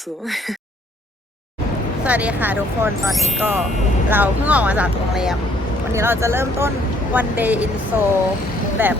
zu. สวัสดีค่ะทุกคนตอนนี้ก็เราเพิ่งออกมาจากโรงแรม วันนี้เราจะเริ่มต้น one day in Seoul แบบ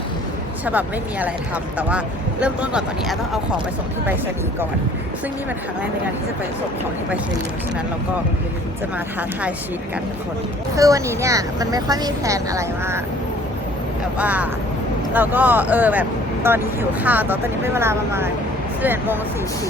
ฉบับไม่มีอะไรทำแต่ว่าเริ่มต้นก่อนตอนนี้แอต้องเอาของไปส่งที่ไปรษณีย์ก่อน ซึ่งนี่เป็นครั้งแรกในการที่จะไปส่งของที่ไปรษณีย์เพราะฉะนั้นเราก็จะมาท้าทายชีวิตกันทุกคน คือวันนี้เนี่ยมันไม่ค่อยมีแพลนอะไรมากแบบว่าเราก็เออแบบตอนนี้หิวข้าวตอนตอนนี้เป็นเวลาประมาณ11โมง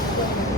40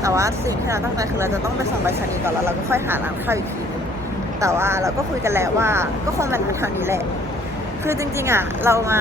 แต่ว่าสิ่งที่เราตั้งใจคือเราจะต้องไปส่งไปรษณีย์ก่อนแล้วเราก็ค่อยหาร้านข้าวอีกทีนึงแต่ว่าเราก็คุยกันแล้วว่าก็คงเป็นทางนี้แหละ คือจริง ๆอะเรามา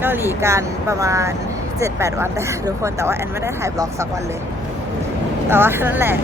เกาหลีกันประมาณ7-8วันแต่ทุกคนแต่ว่าแอนไม่ได้ถ่ายบล็อกสักวันเลย แต่ว่านั่นแหละ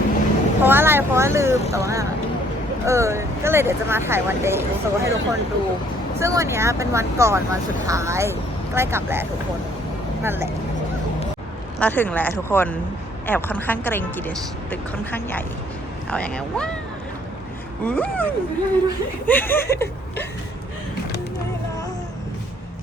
เพราะว่าอะไรเพราะว่าลืมแต่ว่าเออ ก็เลยเดี๋ยวจะมาถ่ายวันเดย์โซให้ทุกคนดู ซึ่งวันนี้เป็นวันก่อนวันสุดท้าย ใกล้กลับแล้วทุกคนนั่นแหละเราถึงแล้วทุกคน อบค่อนข้างเกรงกิเดชตึกค่อนข้างใหญ่ เอาอย่างไงว้าอู้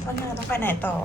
ตอนนี้ต้องไปไหนต่อ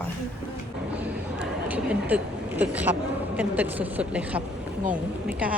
คือเป็นตึกตึกครับ เป็นตึกสุดๆเลยครับ งงไม่กล้า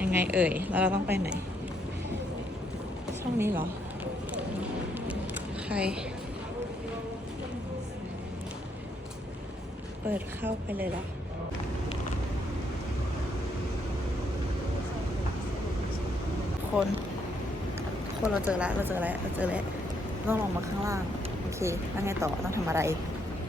ยังไงเอ่ย แล้วเราต้องไปไหน ช่องนี้เหรอ ใคร เปิดเข้าไปเลยเห คนคนเราเจอแล้วเราเจอแล้วเราเจอแล้วต้องลงมาข้างล่าง โอเค แล้วไงต่อต้องทำอะไร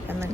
อันหนึง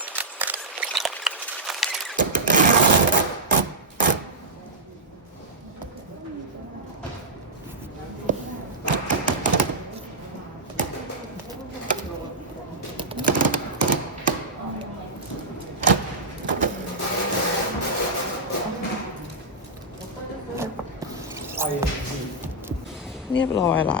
เรียบร้อยละ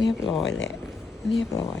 เรียบร้อยแหละ เรียบร้อย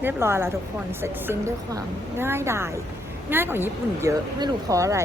เรียบร้อยแล้วทุกคนเสร็จสิ้นด้วยความง่ายดาย ง่ายกว่าญี่ปุ่นเยอะ ไม่รู้เพราะอะไร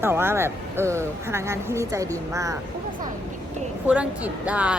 แต่ว่าแบบ เออ พนักงานที่นี่ใจดีมาก พูดภาษาอังกฤษเก่งพูดอังกฤษได้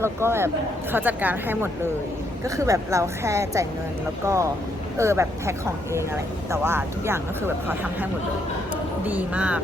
แล้วก็แบบเขาจัดการให้หมดเลย ก็คือแบบเราแค่จ่ายเงินแล้วก็เออแบบแพ็คของเองอะไร แต่ว่าทุกอย่างก็คือแบบเขาทำให้หมดเลย ดีมาก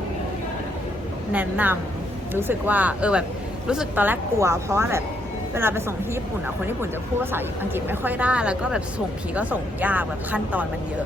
แนะนำรู้สึกว่า เออแบบ รู้สึกตอนแรกกลัว เพราะว่าแบบเวลาไปส่งที่ญี่ปุ่นอะคนญี่ปุ่นจะพูดภาษาอังกฤษไม่ค่อยได้ แล้วก็แบบส่งทีก็ส่งยากแบบขั้นตอนมันเยอะ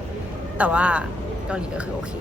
แต่ว่าเกาหลีก็คือโอเค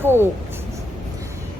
ถูก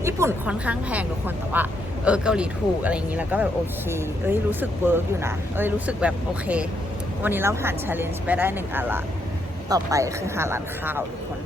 ญี่ปุ่นค่อนข้างแพงทุกคนแต่ว่าเออเกาหลีถูกอะไรอย่างนี้แล้วก็แบบโอเค เอ้ยรู้สึกเวิร์กอยู่นะ เอ้ยรู้สึกแบบโอเค วันนี้เราผ่านชาเลนจ์ไปได้หนึ่งอันละ ต่อไปคือหาร้านข้าวทุกคน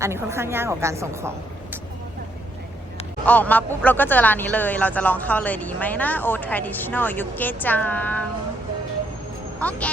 อันนี้ค่อนข้างยากกว่าการส่งของ ออกมาปุ๊บเราก็เจอร้านนี้เลย เราจะลองเข้าเลยดีไหมนะ โอ traditional ยุเกจัง โอเค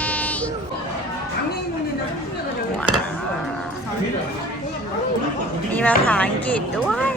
มีภาษาอังกฤษด้วย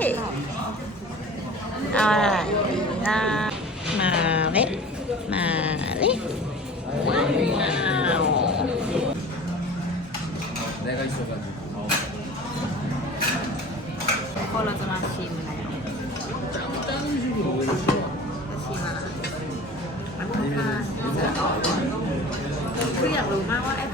เอาอะไรนะมาเลยมาเลยว้าวคนเราจะมาชิมอะ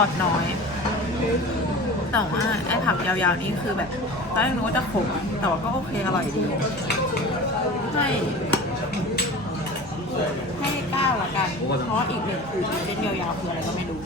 อสน้อย แต่ว่าไอ้ผักยาวๆนี่คือแบบตอนแรกนึกว่าจะขมแต่ว่าก็โอเคอร่อยดีให้ให้เก้าละกัน เพราะว่าอีกหนึ่งคือเส้นยาวๆคืออะไรก็ไม่รู้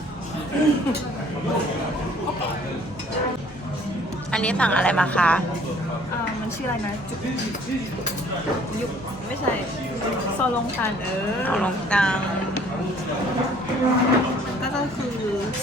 อันนี้สั่งอะไรมาคะอ่ามันชื่ออะไรนะ จุกยุกไม่ใช่ โซลงทันเออเอาลงตังก็ก็คื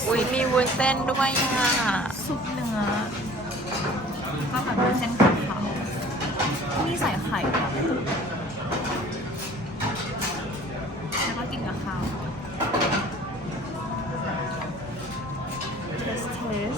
อุ้ยมีวุ้นเส้นด้วยอะซุปเนื้อข้าวผัดวุ้นเส้นขาวนี่ใส่ไข่ก่อแล้วก็กินกับข้าวเทสเทส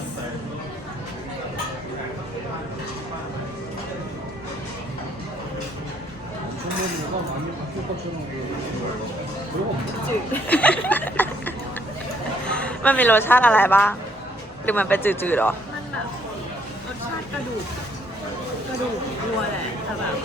มันมีรสชาติอะไรบ้าง หรือมันเป็นจืดๆหรอ มันแบบรสชาติกระดูก กระดูกวัวแหละแต่แบบ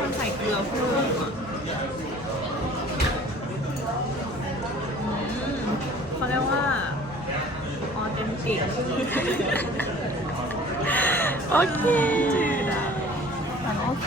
มันใส่เกลือเพิ่มอะอืมเขาเรียกว่าออเทนติกโอเคจืดอะแต่ก็โอเค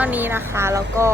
ตอนนี้นะคะแล้วก็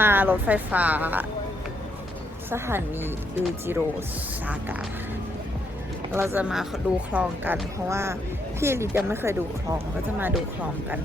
มารถไฟฟ้า สถานีอูจิโรซากะ เราจะมาดูคลองกัน เพราะว่าพี่ลิศยังไม่เคยดูคลองก็จะมาดูคลองกัน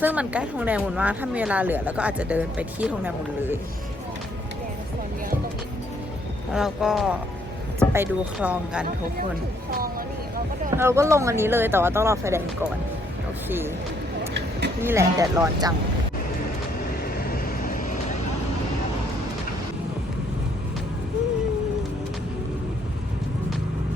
ซึ่งมันใกล้ทงแดงมุนว่ากถ้ามีเวลาเหลือ แล้วก็อาจจะเดินไปที่ทงแดงมุนเลยแล้วเราก็จะไปดูคลองกันทุกคน เราก็ลงอันนี้เลยแต่ว่าต้องรอไฟแดงก่อน โอเค นี่แหละแดดร้อนจังต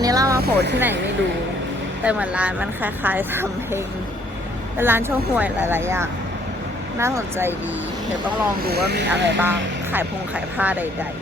อนนี้เรามาโผล่ที่ไหนไม่รู้แต่เหมือนร้านมันคล้ายๆทำเพลงเป็นร้านโชว์หวยหลายๆอย่างน่าสนใจดี เดี๋ยวต้องลองดูว่ามีอะไรบ้าง ขายพงขายผ้าใดๆ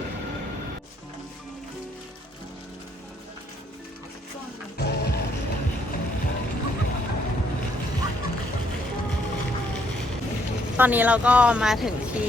ตอนนี้เราก็มาถึงที่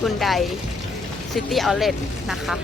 กุนไดซิตี้เอาเล t นะคะ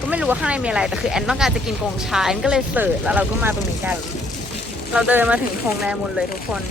ก็ไม่รู้ว่าข้างในมีอะไร แต่คือแอนต้องการจะกินกงชาแอนก็เลยเสิร์ชแล้วเราก็มาตรงนี้กัน เราเดินมาถึงทงแดมุนเลยทุกคน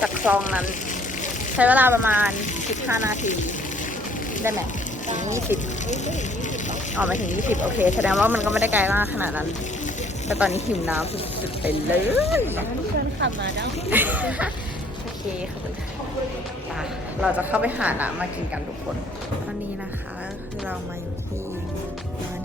จากคลองนั้น ใช้เวลาประมาณ 15 นาที ได้ไหมถึง20อ๋อไม่ถึง 20 โอเค แสดงว่ามันก็ไม่ได้ไกลมากขนาดนั้น แต่ตอนนี้หิวน้ำสุดๆไปเลยเพื่อนขับมาได้โอเคขอบคุณค่ะไปเราจะเข้าไปหาน้ำมากินกันทุกคน ตอนนี้นะคะคือเรามาอยู่ที่ร้าน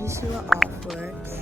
ที่ชื่อว่า Off Works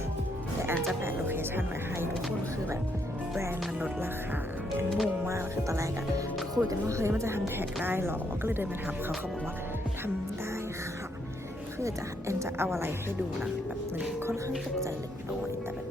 แต่แอนจะแปะโลเคชันไว้ให้ทุกคนคือแบบแบรนด์มันลดราคาแอนงงมากคือตอนแรกอะก็คุยกันว่าเฮ้ยมันจะทำแท็กได้หรอ ก็เลยเดินไปถามเขาเขาบอกว่าทำได้ค่ะคือจะแอนจะเอาอะไรให้ดูนะแบบหนึ่งค่อนข้างตกใจเล็กน้อยแต่แบบ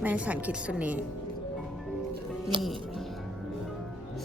ไม่สังคิดสุนีนี่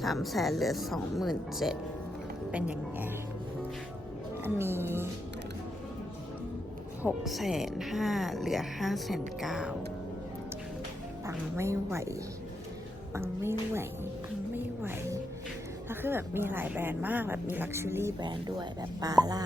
สามแสนเหลือสองหมื่นเจ็ดเป็นยังไง อันนี้ กแสนห้าเหลือห้าแสนเก้าปังไม่ไหว ปังไม่ไหว ปังไม่ไหว แล้วคือแบบมีหลายแบรนด์มากแบบมีลักชัวรี่แบรนด์ด้วยแบบบาร่า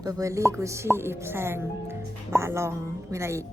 เบอร์เบอรี่กุชชี่อิฟแซงบาลอง มีอะไรอีก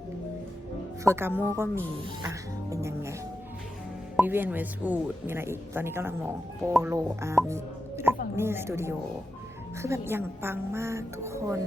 เฟอร์กาโมก็มี อะ เป็นยังไงวิเวียนเวสต์วูดมีอะไรอีก ตอนนี้กำลังมองโปโลอาร์มินี่สตูดิโอ คือแบบอย่างปังมากทุกคน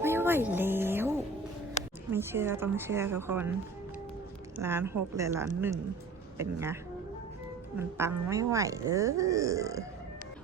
ไม่ไหวแล้ว ไม่เชื่อต้องเชื่อทุกคนร้านหกเลยร้านหนึ่งเป็นไงมันปังไม่ไหวเออ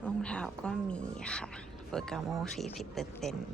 รองเท้าก็มีค่ะเฟอร์กาโมสี่สิบเปอร์เซ็นต์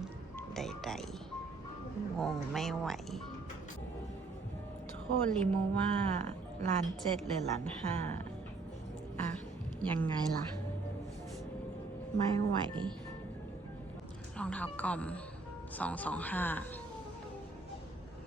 ใดๆงงไม่ไหวโทษลิโมว่าล้านเจ็ดหรือล้านห้าอะยังไงล่ะ ไม่ไหว รองเท้ากล่อมสองสองห้า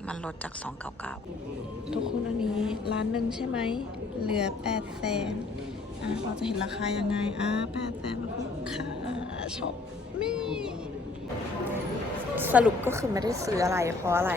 มันลดจากสองเก้าเก้าทุกคนอันนี้ร้านหนึ่งใช่ไหม เหลือแปดแสนอะเราจะเห็นราคายังไง อะแปดแสนค่ะช็อปมี่สรุปก็คือไม่ได้ซื้ออะไร เพราะอะไร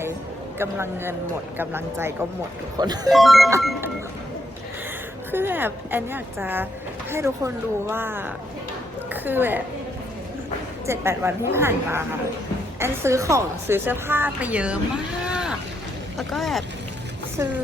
กำลังเงินหมดกำลังใจก็หมดทุกคน คือแบบแอนอยากจะให้ทุกคนรู้ว่า คือแบบ เจ็ดแปดวันที่ผ่านมาค่ะ แอนซื้อของซื้อเสื้อผ้าไปเยอะมาก แล้วก็แบบซื้อ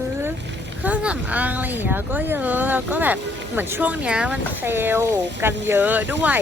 เครื่องสำอางอะไรอย่างเงี้ยก็เยอะ แล้วก็แบบเหมือนช่วงเนี้ยมันเซลล์กันเยอะด้วย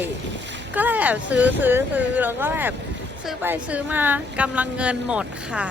ก็เลยแบบซื้อซื้อซื้อแล้วก็แบบซื้อไปซื้อมากำลังเงินหมดค่ะ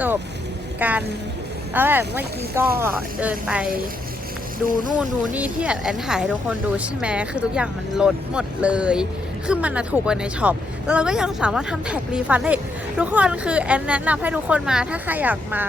จบกัน แล้วแบบเมื่อกี้ก็เดินไป ดูนู่นดูนี่ที่แบบแอนถ่ายให้ทุกคนดูใช่ไหมคือทุกอย่างมันลดหมดเลย คือมันถูกกว่าในช็อปแล้วเราก็ยังสามารถทำแท็กรีฟันได้ทุกคนคือแอนแนะนำให้ทุกคนมาถ้าใครอยากมา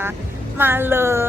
มาเลย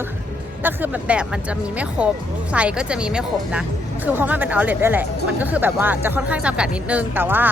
แต่คือแบบแบบมันจะมีไม่ครบไซส์ก็จะมีไม่ครบนะ คือเพราะมันเป็นเอาเล t ด้วยแหละ มันก็คือแบบว่าจะค่อนข้างจำกัดนิดนึง แต่ว่า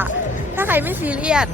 ถ้าใครไม่ซีเรียส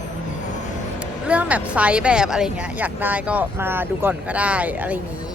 เรื่องแบบไซส์แบบอะไรเงี้ยอยากได้ก็มาดูก่อนก็ได้อะไรอย่างนี้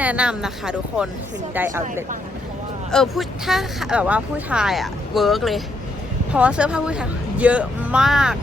แนะนำนะคะทุกคนเป็นไดเอาเล t เออผู้ถ้าแบบว่าผู้ชายอะเวิร์กเลย เพราะว่าเสื้อผ้าผู้ชายเยอะมาก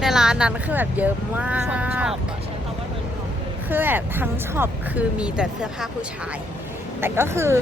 ในร้านนั้นคือแบบเยอะมากชอบอะใช้คำว่าชนช็อปคือแบบทั้งช็อปคือมีแต่เสื้อผ้าผู้ชาย แต่ก็คือ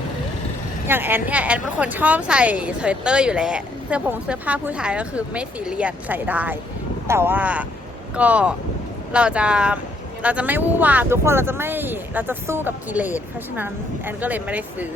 อย่างแอนเนี่ยแอนเป็นคนชอบใส่สเวตเตอร์อยู่แล้ว เสื้อผงเสื้อผ้าผู้ชายก็คือไม่ซีเรียสใส่ได้ แต่ว่าก็เราจะ เราจะไม่วู่วามทุกคนเราจะไม่เราจะสู้กับกิเลสเพราะฉะนั้นแอนก็เลยไม่ได้ซื้อ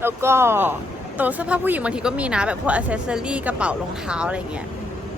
แล้วก็ตัวเสื้อผ้าผู้หญิงบางทีก็มีนะ แบบพวกอ c เซสซอรี่กระเป๋ารองเท้าอะไรเงี้ย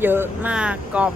เยอะมากกอม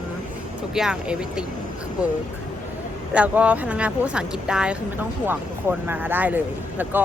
ทุกอย่าง everything เบิร์กแล้วก็พนักงานผู้ภาษาอังกฤษได้คือไม่ต้องห่วงทุกคนมาได้เลย แล้วก็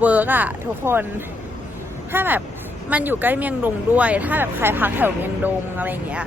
เวิร์กอะทุกคนถ้าแบบมันอยู่ใกล้เมียงดงด้วย ถ้าแบบใครพักแถวเมียงดงอะไรเงี้ย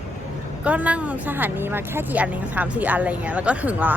ก็นั่งสถานีมาแค่กี่อันเองสามสี่อันอะไรเงี้ยแล้วก็ถึงละ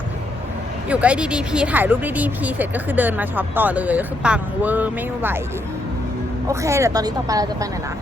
อยู่ใกล้ดีดีพีถ่ายรูปดีดีพีเสร็จก็คือเดินมาช็อปต่อเลยก็คือปังเวอร์ไม่ไหว โอเคเดี๋ยวตอนนี้ต่อไปเราจะไปไหนนะ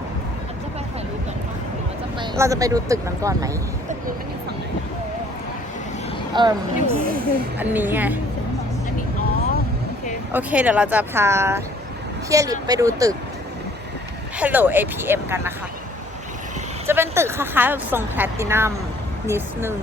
อันจะไปถ่ายรูปกันปะหรือว่าจะไปเราจะไปดูตึกนั้นก่อนไหมตึกนี้มันอยู่ฝั่งไหนอะเอิมอันนี้ไงอันนี้อ๋อโอเคโอเค เดี๋ยวเราจะพาพี่อลิฟไปดูตึก Hello APM กันนะคะ จะเป็นตึกคล้ายๆแบบทรงแพลตินัมนิดนึง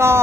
ก็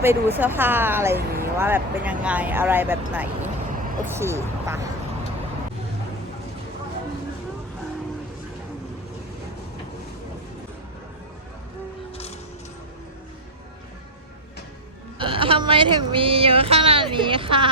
ไปดูเสื้อผ้าอะไรอย่างงี้ว่าแบบเป็นยังไงอะไรแบบไหน โอเคปะทำไมถึงมีเยอะขนาดนี้คะ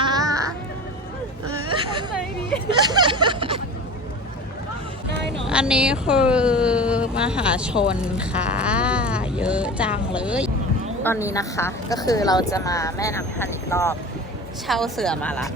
เออได้เนาะ อันนี้คือมหาชนค่ะ เยอะจังเลย ตอนนี้นะคะก็คือเราจะมาแม่น้ำพันอีกรอบ เช่าเสือมาละ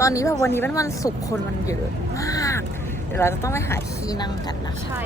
ตอนนี้แบบวันนี้เป็นวันศุกร์คนมันเยอะมาก เดี๋ยวเราจะต้องไปหาที่นั่งกันนะคะ ใช่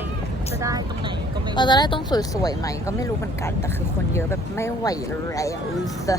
จะได้ตรงไหนก็ไม่เราจะได้ต้องสวยๆไหมก็ไม่รู้เหมือนกัน แต่คือคนเยอะแบบไม่ไหวแล้วจ้ะ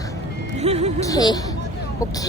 โอเค โอเค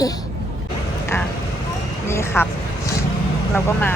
อะ นี่ครับ เราก็มา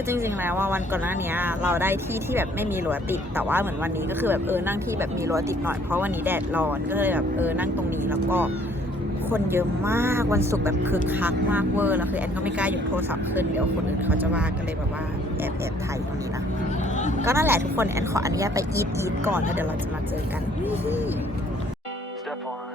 คือจริง ๆ แล้วว่าวันก่อนหน้าเนี้ยเราได้ที่ที่แบบไม่มีรั้วติด แต่ว่าเหมือนวันนี้ก็คือแบบเออนั่งที่แบบมีรั้วติดหน่อยเพราะวันนี้แดดร้อนก็เลยแบบเออนั่งตรงนี้แล้วก็คนเยอะมากวันศุกร์แบบคึกคักมากเวอร์แล้วคือแอนก็ไม่กล้าหยิบโทรศัพท์ขึ้นเดี๋ยวคนอื่นเขาจะว่าก็เลยแบบว่าแอบแอบถ่ายตรงนี้นะก็นั่นแหละทุกคนแอนขออนุญาตไปอีทอีทก่อนแล้วเดี๋ยวเราจะมาเจอกัน Step one,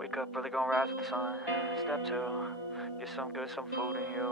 wake up early, gonna rise with the sun. Step two, get some good, some food in you.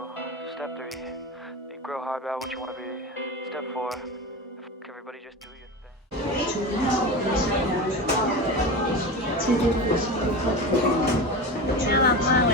Step three, You grow hard about what you want to be. Step four, everybody just do your thing. 吃完饭了。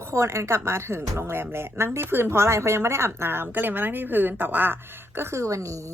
ทุกคนแอนกลับมาถึงโรงแรมแล้วนั่งที่พื้นเพราะอะไรเพราะยังไม่ได้อาบน้ำก็เลยมานั่งที่พื้นแต่ว่าก็คือวันนี้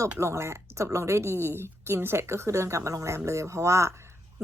จบลงแล้วจบลงด้วยดี กินเสร็จก็คือเดินกลับมาโรงแรมเลย เพราะว่า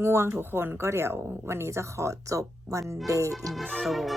ง่วงทุกคนก็เดี๋ยววันนี้จะขอจบ one day in Seoul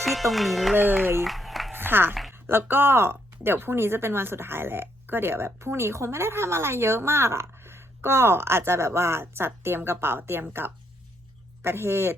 ที่ตรงนี้เลยค่ะ แล้วก็เดี๋ยวพรุ่งนี้จะเป็นวันสุดท้ายแหละ ก็เดี๋ยวแบบพรุ่งนี้คงไม่ได้ทำอะไรเยอะมากอะ่ะ ก็อาจจะแบบว่าจัดเตรียมกระเป๋าเตรียมกับประเทศ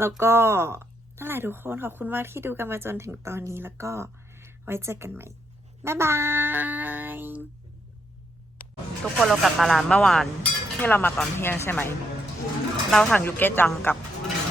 แล้วก็นั่นแหละทุกคนขอบคุณมากที่ดูกันมาจนถึงตอนนี้แล้วก็ไว้เจอกันใหม่ บ๊ายบาย ทุกคนเรากลับมาร้านเมื่อวาน ที่เรามาตอนเที่ยงใช่ไหม เราสั่งยูเกะจังกับ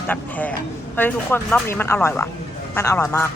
จับแพรเฮ้ยทุกคนรอบนี้มันอร่อยว่ะ มันอร่อยมาก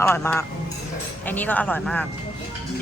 อร่อยมากอันนี้ก็อร่อยมาก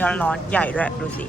ย้อนร้อนใหญ่ด้วยดูสิ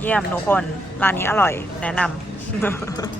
เยี่ยมทุกคน ร้านนี้อร่อยแนะนำ